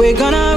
We're gonna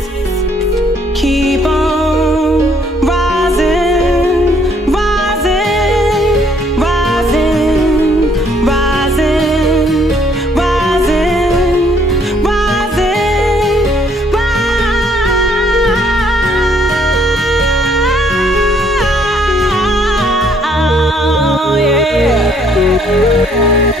Thank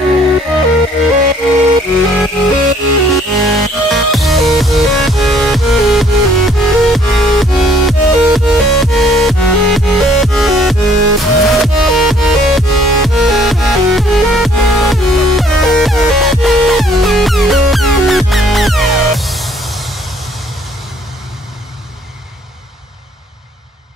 you.